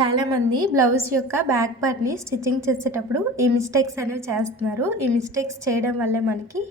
చాలామంది బ్లౌజ్ యొక్క బ్యాక్ పార్ట్ని స్టిచ్చింగ్ చేసేటప్పుడు ఈ మిస్టేక్స్ అనేవి చేస్తున్నారు. ఈ మిస్టేక్స్ చేయడం వల్లే మనకి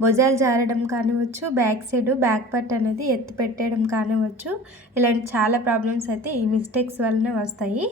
భుజాలు జారడం కానివచ్చు బ్యాక్ సైడ్ బ్యాక్ పార్ట్ అనేది ఎత్తి పెట్టేయడం కానివచ్చు ఇలాంటి చాలా ప్రాబ్లమ్స్ అయితే ఈ మిస్టేక్స్ వల్లనే వస్తాయి.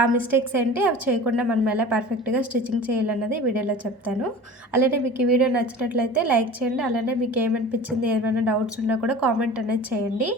ఆ మిస్టేక్స్ ఏంటి? అవి చేయకుండా మనం ఎలా పర్ఫెక్ట్గా స్టిచ్చింగ్ చేయాలన్నది వీడియోలో చెప్తాను. అలానే మీకు ఈ వీడియో నచ్చినట్లయితే లైక్ చేయండి. అలానే మీకు ఏమనిపించింది? ఏమైనా డౌట్స్ ఉన్నా కూడా కామెంట్ అనేది చేయండి.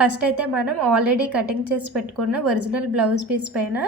ఫస్ట్ అయితే మనం ఆల్రెడీ కటింగ్ చేసి పెట్టుకున్న ఒరిజినల్ బ్లౌజ్ పీస్ పైన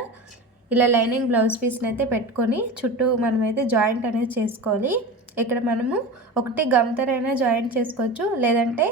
ఇలా లైనింగ్ బ్లౌజ్ పీస్ని అయితే పెట్టుకొని చుట్టూ మనమైతే జాయింట్ అనేది చేసుకోవాలి. ఇక్కడ మనము ఒకటి గమ్తరైనా జాయింట్ చేసుకోవచ్చు. లేదంటే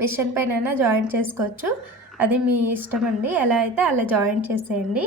మిషన్ పైన జాయింట్ చేసుకోవచ్చు. అది మీ ఇష్టం అండి. ఎలా అయితే అలా జాయిన్ చేసేయండి.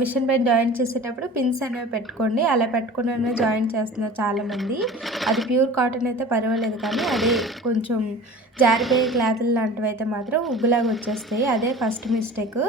మిషన్ పైన జాయిన్ చేసేటప్పుడు పిన్స్ అనేవి పెట్టుకోండి. అలా పెట్టుకుని జాయిన్ చేస్తున్నారు చాలామంది. అది ప్యూర్ కాటన్ అయితే పర్వాలేదు కానీ అది కొంచెం జారిపోయే క్లాతులు లాంటివి అయితే మాత్రం ఉగ్గులాగా వచ్చేస్తాయి. అదే ఫస్ట్ మిస్టేక్.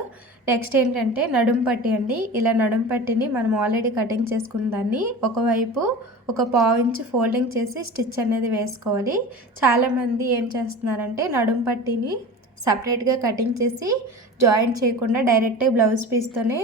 నెక్స్ట్ ఏంటంటే నడుం పట్టి అండి. ఇలా నడుం పట్టిని మనం ఆల్రెడీ కటింగ్ చేసుకున్న దాన్ని ఒకవైపు ఒక పావు ఇంచు ఫోల్డింగ్ చేసి స్టిచ్ అనేది వేసుకోవాలి. చాలామంది ఏం చేస్తున్నారంటే నడుం పట్టిని సపరేట్గా కటింగ్ చేసి జాయింట్ చేయకుండా డైరెక్ట్ బ్లౌజ్ పీస్తోనే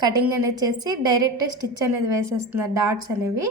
కటింగ్ అనేది చేసి డైరెక్ట్ స్టిచ్ అనేది వేసేస్తున్నారు డాట్స్ అనేవి.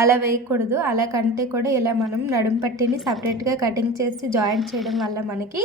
అలా వేయకూడదు. అలా కంటే కూడా ఇలా మనం నడుం పట్టిని సపరేట్గా కటింగ్ చేసి జాయింట్ చేయడం వల్ల మనకి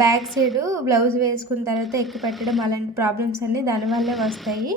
బ్యాక్ సైడ్ బ్లౌజ్ వేసుకున్న తర్వాత ఎక్కువ పెట్టడం అలాంటి ప్రాబ్లమ్స్ అన్నీ దానివల్లే వస్తాయి.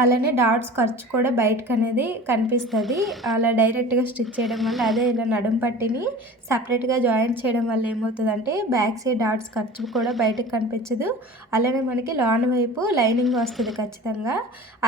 అలానే డాట్స్ ఖర్చు కూడా బయటకు అనేది కనిపిస్తుంది. అలా డైరెక్ట్గా స్టిచ్ చేయడం వల్ల అదే ఇలా నడుం పట్టిని సపరేట్గా జాయింట్ చేయడం వల్ల ఏమవుతుందంటే బ్యాక్ సైడ్ డాట్స్ ఖర్చు కూడా బయటకు కనిపించదు. అలానే మనకి లాన్ వైపు లైనింగ్ వస్తుంది ఖచ్చితంగా.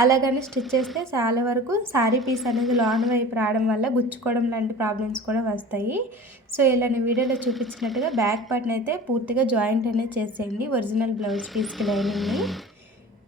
అలాగని స్టిచ్ చేస్తే చాలా వరకు శారీ పీస్ అనేది లాన్ వైపు రావడం వల్ల గుచ్చుకోవడం లాంటి ప్రాబ్లమ్స్ కూడా వస్తాయి. సో ఇలా నేను వీడియోలో చూపించినట్టుగా బ్యాక్ పార్ట్ని అయితే పూర్తిగా జాయింట్ అనేది చేసేయండి. ఒరిజినల్ బ్లౌజ్ పీస్కి లైనింగ్ని.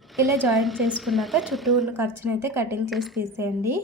ఇలా జాయింట్ చేసుకున్నాక చుట్టూ ఉన్న ఖర్చును అయితే కటింగ్ చేసి తీసేయండి.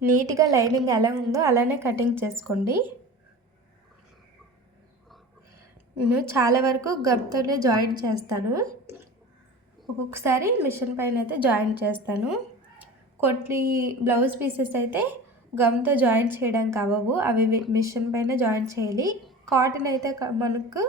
నీట్గా లైనింగ్ ఎలా ఉందో అలానే కటింగ్ చేసుకోండి. నేను చాలా వరకు గమ్తోనే జాయింట్ చేస్తాను. ఒక్కొక్కసారి మిషన్ పైన అయితే జాయింట్ చేస్తాను. కొన్ని బ్లౌజ్ పీసెస్ అయితే గమ్తో జాయింట్ చేయడానికి అవ్వవు అవి మిషన్ పైన జాయింట్ చేయాలి. కాటన్ అయితే మనకు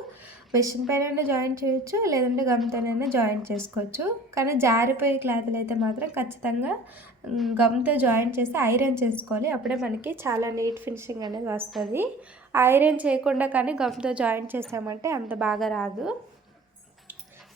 మెషిన్ పైన జాయిన్ చేయొచ్చు లేదంటే గమ్తోనైనా జాయిన్ చేసుకోవచ్చు. కానీ జారిపోయే క్లాత్లు అయితే మాత్రం ఖచ్చితంగా గమ్తో జాయిన్ చేసి ఐరన్ చేసుకోవాలి. అప్పుడే మనకి చాలా నీట్ ఫినిషింగ్ అనేది వస్తుంది. ఐరన్ చేయకుండా కానీ గమ్తో జాయిన్ చేసామంటే అంత బాగా రాదు.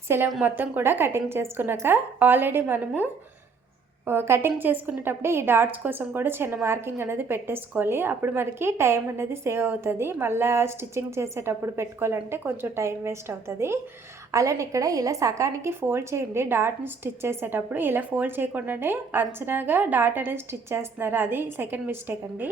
సెలవు మొత్తం కూడా కటింగ్ చేసుకున్నాక ఆల్రెడీ మనము కటింగ్ చేసుకునేటప్పుడు ఈ డాట్స్ కోసం కూడా చిన్న మార్కింగ్ అనేది పెట్టేసుకోవాలి. అప్పుడు మనకి టైం అనేది సేవ్ అవుతుంది. మళ్ళీ స్టిచ్చింగ్ చేసేటప్పుడు పెట్టుకోవాలంటే కొంచెం టైం వేస్ట్ అవుతుంది. అలానే ఇక్కడ ఇలా సకానికి ఫోల్డ్ చేయండి. డాట్ని స్టిచ్ చేసేటప్పుడు ఇలా ఫోల్డ్ చేయకుండానే అంచనాగా డాట్ అనేది స్టిచ్ చేస్తున్నారు. అది సెకండ్ మిస్టేక్ అండి.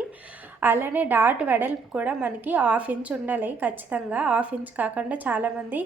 అలానే డాట్ వెడల్పు కూడా మనకి హాఫ్ ఇంచ్ ఉండాలి ఖచ్చితంగా. హాఫ్ ఇంచ్ కాకుండా చాలామంది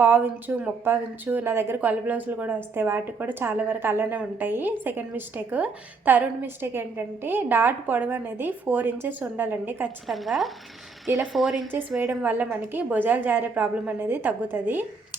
పావించు ముప్పావించు నా దగ్గర కొల్ల బ్లౌజులు కూడా వస్తాయి. వాటికి కూడా చాలా వరకు అలానే ఉంటాయి. సెకండ్ మిస్టేక్ థర్డ్ మిస్టేక్ ఏంటంటే డాట్ పొడవు అనేది ఫోర్ ఇంచెస్ ఉండాలండి ఖచ్చితంగా. ఇలా ఫోర్ ఇంచెస్ వేయడం వల్ల మనకి భుజాలు జారే ప్రాబ్లం అనేది తగ్గుతుంది.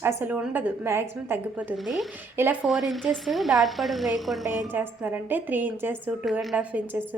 అసలు ఉండదు మ్యాక్సిమం తగ్గిపోతుంది. ఇలా ఫోర్ ఇంచెస్ డాట్ పొడవు వేయకుండా ఏం చేస్తున్నారంటే three inches two and half inches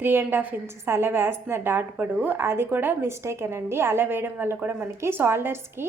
three and half inches అలా వేస్తున్నారు డాట్ పొడవు అది కూడా మిస్టేకేనండి అలా వేయడం వల్ల కూడా మనకి షోల్డర్స్కి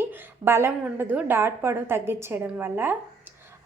బలం ఉండదు డాట్ పొడవు తగ్గించేయడం వల్ల.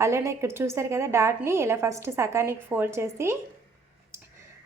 అలానే ఇక్కడ చూసారు కదా డాట్ని ఇలా ఫస్ట్ సకానికి ఫోల్డ్ చేసి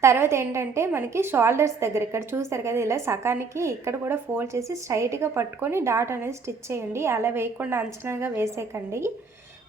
తర్వాత ఏంటంటే మనకి షోల్డర్స్ దగ్గర ఇక్కడ చూస్తారు కదా ఇలా సకానికి ఇక్కడ కూడా ఫోల్డ్ చేసి స్ట్రైట్గా పట్టుకొని డాట్ అనేది స్టిచ్ చేయండి. అలా వేయకుండా అంచనాగా వేసేయకండి.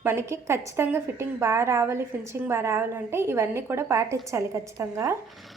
మనకి ఖచ్చితంగా ఫిట్టింగ్ బాగా రావాలి ఫినిషింగ్ బాగా రావాలంటే ఇవన్నీ కూడా పాటించాలి ఖచ్చితంగా.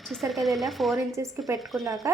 చూసారు కదా ఇలా ఫోర్ ఇంచెస్కి పెట్టుకున్నాక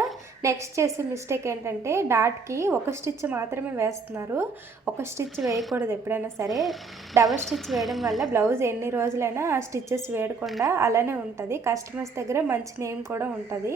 నెక్స్ట్ చేసే మిస్టేక్ ఏంటంటే డాట్కి ఒక స్టిచ్ మాత్రమే వేస్తున్నారు. ఒక స్టిచ్ వేయకూడదు ఎప్పుడైనా సరే. డబల్ స్టిచ్ వేయడం వల్ల బ్లౌజ్ ఎన్ని రోజులైనా ఆ స్టిచ్చెస్ వేయకుండా అలానే ఉంటుంది. కస్టమర్స్ దగ్గర మంచి నేమ్ కూడా ఉంటుంది.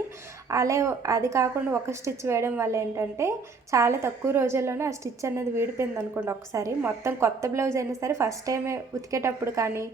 అలా అది కాకుండా ఒక స్టిచ్ వేయడం వల్ల ఏంటంటే చాలా తక్కువ రోజుల్లోనే ఆ స్టిచ్ అనేది వీడిపోయింది అనుకోండి ఒకసారి. మొత్తం కొత్త బ్లౌజ్ అయినా సరే ఫస్ట్ టైమే ఉతికేటప్పుడు కానీ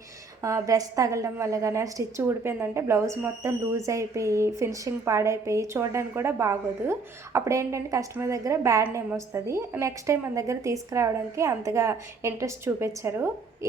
బ్రష్ తగలడం వల్ల కానీ ఆ స్టిచ్ ఊడిపోయిందంటే బ్లౌజ్ మొత్తం లూజ్ అయిపోయి ఫినిషింగ్ పాడైపోయి చూడడానికి కూడా బాగోదు. అప్పుడు ఏంటంటే కస్టమర్ దగ్గర బ్యాడ్ నేమ్ వస్తుంది. నెక్స్ట్ టైం మన దగ్గర తీసుకురావడానికి అంతగా ఇంట్రెస్ట్ చూపించరు.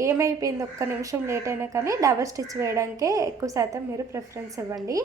ఏమైపోయింది ఒక్క నిమిషం లేట్ అయినా కానీ డబల్ స్టిచ్ వేయడానికే ఎక్కువ శాతం మీరు ప్రిఫరెన్స్ ఇవ్వండి.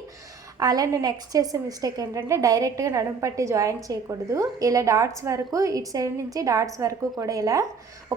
అలానే నెక్స్ట్ చేసే మిస్టేక్ ఏంటంటే డైరెక్ట్గా నడుము పట్టి జాయిన్ చేయకూడదు. ఇలా డాట్స్ వరకు ఇటు సైడ్ నుంచి డాట్స్ వరకు కూడా ఇలా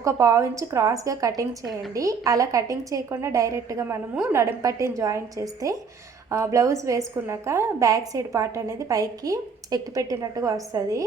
ఒక పావు ఇంచు క్రాస్గా కటింగ్ చేయండి. అలా కటింగ్ చేయకుండా డైరెక్ట్గా మనము నడుము పట్టిని జాయిన్ చేస్తే బ్లౌజ్ వేసుకున్నాక బ్యాక్ సైడ్ పార్ట్ అనేది పైకి ఎక్కిపెట్టినట్టుగా వస్తుంది.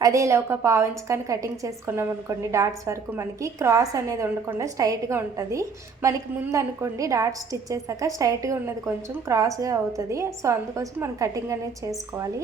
అదే ఇలా ఒక పావు ఇంచ్ కానీ కటింగ్ చేసుకున్నాం అనుకోండి డాట్స్ వరకు మనకి క్రాస్ అనేది ఉండకుండా స్ట్రైట్గా ఉంటుంది. మనకి ముందు అనుకోండి డాట్స్ స్టిచ్ చేశాక స్ట్రైట్గా ఉన్నది కొంచెం క్రాస్గా అవుతుంది. సో అందుకోసం మనం కటింగ్ అనేది చేసుకోవాలి.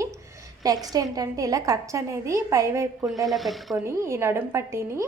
నెక్స్ట్ ఏంటంటే ఇలా ఖర్చు అనేది పై వైపు కుండేలా పెట్టుకొని ఈ నడుం పట్టీని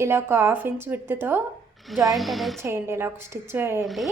ఇలా ఒక హాఫ్ ఇంచ్ విత్తుతో జాయింట్ అనేది చేయండి. ఇలా ఒక స్టిచ్ వేయండి.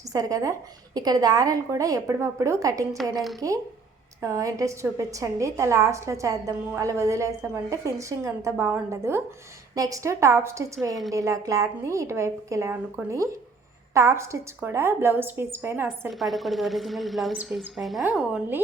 చూసారు కదా? ఇక్కడ దారాలు కూడా ఎప్పటికప్పుడు కటింగ్ చేయడానికి ఇంట్రెస్ట్ చూపించండి. లాస్ట్లో చేద్దాము అలా వదిలేస్తామంటే ఫినిషింగ్ అంతా బాగుండదు. నెక్స్ట్ టాప్ స్టిచ్ వేయండి ఇలా క్లాత్ని ఇటువైపుకి ఇలా అనుకొని. టాప్ స్టిచ్ కూడా బ్లౌజ్ పీస్ పైన అస్సలు పడకూడదు ఒరిజినల్ బ్లౌజ్ పీస్ పైన ఓన్లీ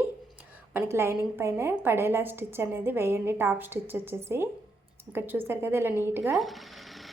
మనకి లైనింగ్ పైన పడేలా స్టిచ్ అనేది వేయండి. టాప్ స్టిచ్ వచ్చేసి ఇక్కడ చూసారు కదా ఇలా నీట్గా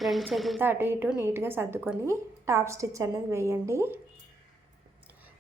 రెండు చేతులతో అటు ఇటు నీట్గా సర్దుకొని టాప్ స్టిచ్ అనేది వేయండి.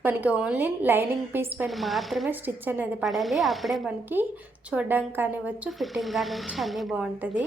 మనకి ఓన్లీ లైనింగ్ పీస్ పైన మాత్రమే స్టిచ్ అనేది పడాలి. అప్పుడే మనకి చూడడానికి కానివ్వచ్చు ఫిట్టింగ్ కానివచ్చు అన్నీ బాగుంటుంది.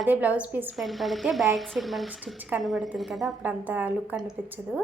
అదే బ్లౌజ్ పీస్ పైన పడితే బ్యాక్ సైడ్ మనకి స్టిచ్ కనబడుతుంది కదా అప్పుడు అంత లుక్ అనిపించదు.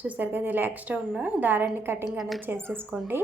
చూసారు కదా ఇలా ఎక్స్ట్రా ఉన్న దారాన్ని కటింగ్ అనేది చేసేసుకోండి.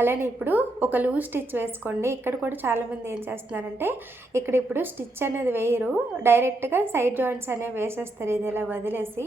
అలానే ఇప్పుడు ఒక లూజ్ స్టిచ్ వేసుకోండి. ఇక్కడ కూడా చాలామంది ఏం చేస్తున్నారంటే ఇక్కడ ఇప్పుడు స్టిచ్ అనేది వేయరు. డైరెక్ట్గా సైడ్ జాయింట్స్ అనేవి వేసేస్తారు. ఇది ఇలా వదిలేసి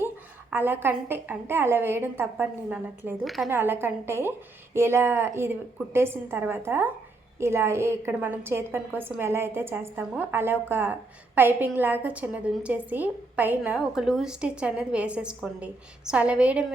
అలా కంటే అంటే అలా వేయడం తప్పని నేను అనట్లేదు. కానీ అలా కంటే ఇలా ఇది కుట్టేసిన తర్వాత ఇలా ఇక్కడ మనం చేతి పని కోసం ఎలా అయితే చేస్తామో అలా ఒక పైపింగ్ లాగా చిన్నది ఉంచేసి పైన ఒక లూజ్ స్టిచ్ అనేది వేసేసుకోండి. సో అలా వేయడం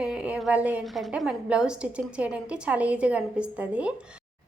వల్ల ఏంటంటే మనకి బ్లౌజ్ స్టిచ్చింగ్ చేయడానికి చాలా ఈజీగా అనిపిస్తుంది.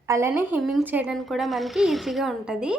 అలానే హిమ్మింగ్ చేయడానికి కూడా మనకి ఈజీగా ఉంటుంది.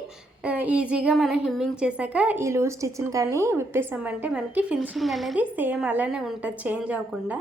ఈజీగా మనం హిమ్మింగ్ చేశాక ఈ లూజ్ స్టిచ్ని కానీ విప్పేసామంటే మనకి ఫినిషింగ్ అనేది సేమ్ అలానే ఉంటుంది చేంజ్ అవ్వకుండా.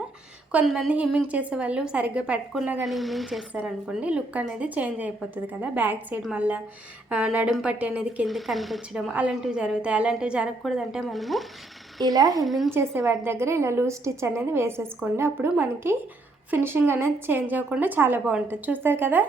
కొంతమంది హిమ్మింగ్ చేసే వాళ్ళు సరిగ్గా పెట్టుకున్నా కానీ హిమ్మింగ్ చేస్తారనుకోండి లుక్ అనేది చేంజ్ అయిపోతుంది కదా. బ్యాక్ సైడ్ మళ్ళీ నడుం పట్టి అనేది కిందకి కనిపించడం అలాంటివి జరుగుతాయి. అలాంటివి జరగకూడదంటే మనము ఇలా హిమ్మింగ్ చేసే వాటి దగ్గర ఇలా లూజ్ స్టిచ్ అనేది వేసేసుకోండి. అప్పుడు మనకి ఫినిషింగ్ అనేది చేంజ్ అవ్వకుండా చాలా బాగుంటుంది. చూస్తారు కదా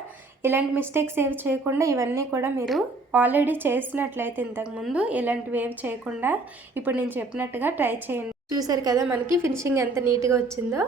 ఇలాంటి మిస్టేక్స్ ఏవి చేయకుండా ఇవన్నీ కూడా మీరు ఆల్రెడీ చేసినట్లయితే ఇంతకుముందు ఇలాంటి వేవ్ చేయకుండా ఇప్పుడు నేను చెప్పినట్టుగా ట్రై చేయండి. చూసారు కదా మనకి ఫినిషింగ్ ఎంత నీట్గా వచ్చిందో?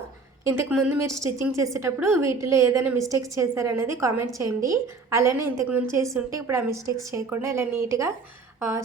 ఇంతకుముందు మీరు స్టిచ్చింగ్ చేసేటప్పుడు వీటిలో ఏదైనా మిస్టేక్స్ చేశారనేది కామెంట్ చేయండి. అలానే ఇంతకుముందు చేసి ఉంటే ఇప్పుడు ఆ మిస్టేక్స్ చేయకుండా ఇలా నీట్గా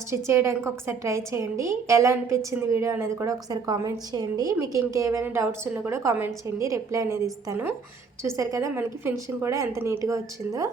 స్టిచ్ చేయడానికి ఒకసారి ట్రై చేయండి. ఎలా అనిపించింది వీడియో అనేది కూడా ఒకసారి కామెంట్ చేయండి. మీకు ఇంకేమైనా డౌట్స్ ఉన్నా కూడా కామెంట్ చేయండి. రిప్లై అనేది ఇస్తాను. చూసారు కదా మనకి ఫినిషింగ్ కూడా ఎంత నీట్గా వచ్చిందో.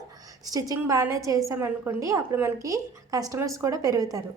స్టిచ్చింగ్ బాగానే చేసామనుకోండి అప్పుడు మనకి కస్టమర్స్ కూడా పెరుగుతారు.